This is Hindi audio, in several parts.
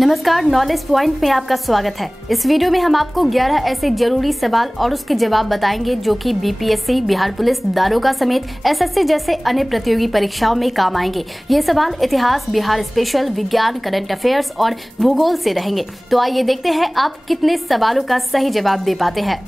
नमस्कार नॉलेज पॉइंट में आपका स्वागत है। इस वीडियो में हम आपको 11 ऐसे ज़रूरी सवाल और उसके जवाब बताएँगे जो कि बीपीएससी बिहार पुलिस, दारोगा समेत एसएससी जैसे अन्य प्रतियोगी परीक्षाओं में काम आएँगे। ये सवाल इतिहास, बिहार स्पेशल, विज्ञान, करंट अफेयर्स और भूगोल से रहेंगे। तो आइए देखते हैं आप कितने सवालों का सही जवाब दे पाते हैं।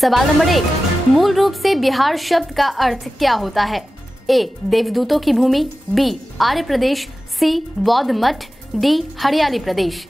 सवाल नंबर एक, मूल रूप से बिहार शब्द का अर्थ क्या होता है? ए, देवदूतों की भूमि, बी, आर्य प्रदेश, सी, बौद्ध मठ डी, हरियाली प्रदेश।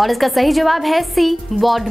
और इसका सही जवाब है सी बौद्ध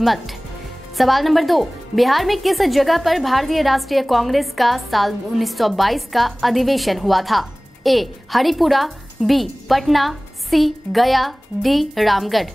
सवाल नंबर दो, बिहार में किस जगह पर भारतीय राष्ट्रीय कांग्रेस का साल 1922 का अधिवेशन हुआ था? A, Haripura, B, Patna, C, Gaya, D, Ramgarh.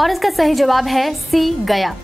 और इसका सही जवाब है सी, गया।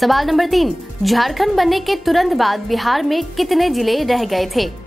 सवाल नंबर तीन, झारखंड बनने के तुरंत बाद बिहार में कितने ज़िले रह गए थे?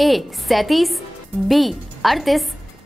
ए सैतीस बी अड़तीस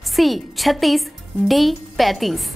सी छत्तीस डी पैतीस।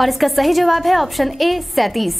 और इसका सही जवाब है ऑप्शन ए सैतीस।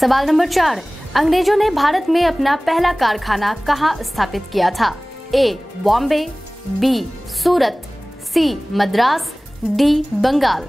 सवाल नंबर चार, अंग्रेज़ों ने भारत में अपना पहला कारखाना कहाँ स्थापित किया था? A Bombay B Surat C Madras D Bengal.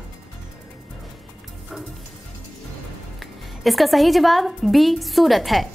इसका सही जवाब बी सूरत है।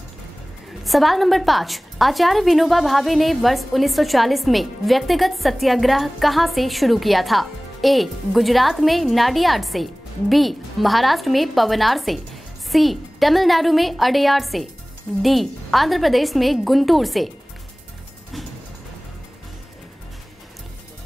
सवाल नंबर पाँच आचार्य विनोबा भावे ने वर्ष 1940 में व्यक्तिगत सत्याग्रह कहाँ से शुरू किया था? ए, गुजरात में नाडियाड से। बी, महाराष्ट्र में पवनार से। सी, तमिलनाडु में अडेयार से। डी, आंध्र प्रदेश में गुंटूर से।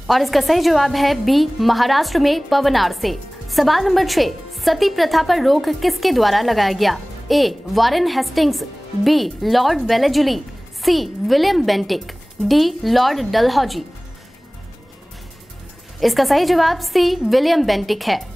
और इसका सही जवाब है बी, महाराष्ट्र में पवनार से। सवाल नंबर छह सती प्रथा पर रोक किसके द्वारा लगाया गया? A, Warren Hastings. B, Lord Wellesley. C, William Bentinck, D, Lord Dalhousie. इसका सही जवाब सी, विलियम बेंटिक है।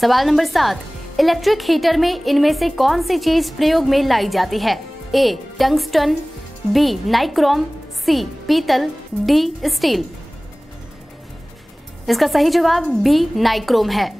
सवाल नंबर सात, इलेक्ट्रिक हीटर में इनमें से कौन सी चीज़ प्रयोग में लाई जाती है? A, tungsten, B, nichrome, C, पीतल, डी, स्टील। इसका सही जवाब बी, नाइक्रोम है।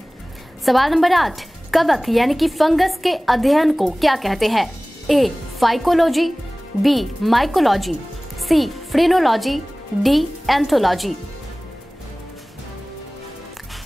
सवाल नंबर आठ, कवक यानी कि फंगस के अध्ययन को क्या कहते हैं? A, phycology B mycology C phrenology D anthology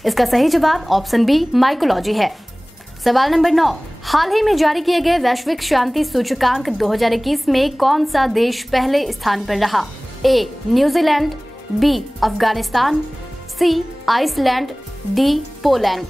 इसका सही जवाब ऑप्शन बी माइकोलॉजी है। सवाल नंबर नौ, हाल ही में जारी किए गए वैश्विक शांति सूचकांक 2021 में कौन सा देश पहले स्थान पर रहा? A New Zealand. B Afghanistan. C Iceland. D Poland.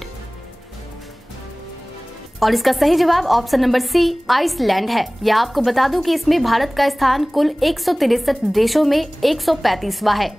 और इसका सही जवाब ऑप्शन नंबर सी, आइसलैंड है। या आपको बता दूँ कि इसमें भारत का स्थान कुल एक देशों में एक है।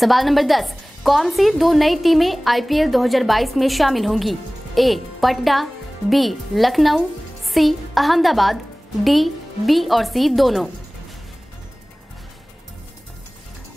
सवाल नंबर 10 कौन सी दो नई टीमें आईपीएल 2022 में शामिल होंगी? A, Patna, B, Lucknow, C, Ahmedabad, D, B और सी दोनों।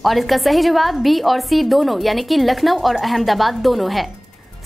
और इसका सही जवाब बी और सी दोनों, यानी कि लखनऊ और अहमदाबाद दोनों है।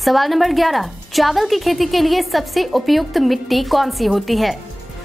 सवाल नंबर 11 चावल की खेती के लिए सबसे उपयुक्त मिट्टी कौन सी होती है?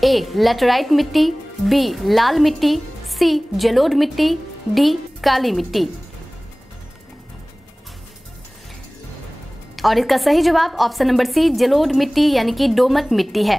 ए लेटराइट मिट्टी बी लाल मिट्टी सी जलोद मिट्टी डी काली मिट्टी। और इसका सही जवाब ऑप्शन नंबर सी जलोद मिट्टी, यानी कि डोमट मिट्टी है।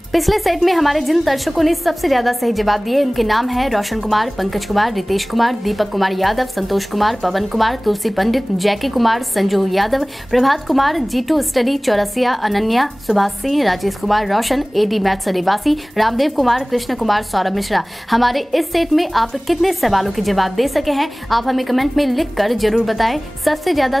पिछले सेट में हमारे जिन दर्शकों ने सबसे ज़्यादा सही जवाब दिए, उनके नाम है Roshan Kumar, Pankaj Kumar, Ritesh Kumar, Deepak Kumar Yadav, Santosh Kumar, Pawan Kumar, Tulsi Pandit, Jackie Kumar, Sanju Yadav, Prabhat Kumar G two study, Chaurasia, Ananya, Subhash Singh, Rajesh Kumar, Roshan, A D maths निवासी रामदेव कुमार, कृष्ण कुमार, सौरभ मिश्रा। हमारे इस सेट में आप कितने सवालों के जवाब दे सके हैं, आप हमें कमेंट में लिख कर ज़रूर बताएँ। सबसे ज़्यादा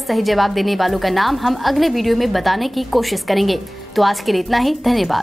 सही जवाब देने वालों का नाम हम अगले वीडियो में बताने की कोशिश करेंगे। तो आज के लिए इतना ही, धन्यवाद।